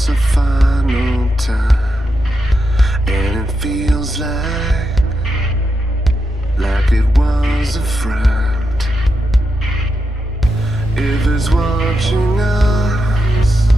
across the final time, and it feels like like it was a friend. If it's watching us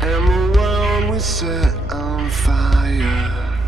and the world we set on fire,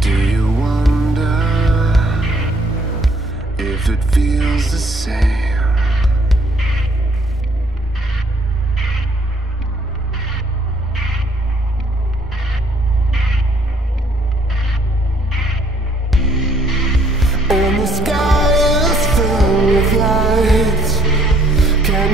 do you wonder if it feels the same?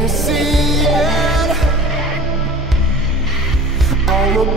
See it?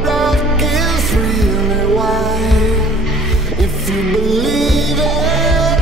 Black is really white. If you believe it,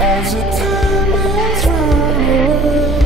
as the time is running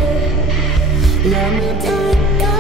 let me take a.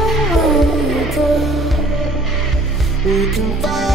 We can find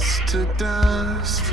Dust to dust,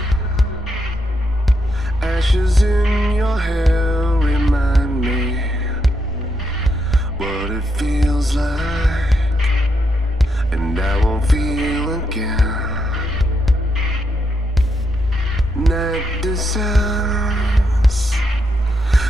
ashes in your hair remind me what it feels like and I won't feel again. Night descends.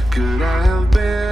Could I have been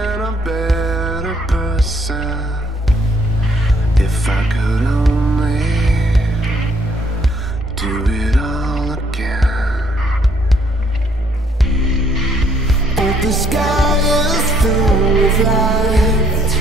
light.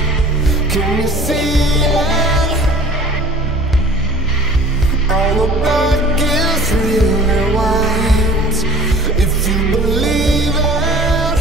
Can you see it? All the black is really white. If you believe it,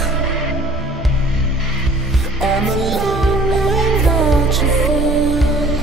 and the longing that you feel,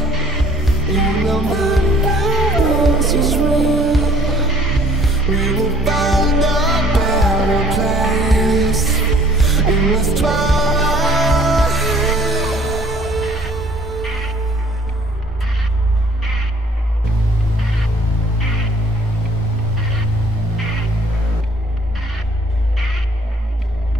you know my love is real. We will find a better place in this twilight.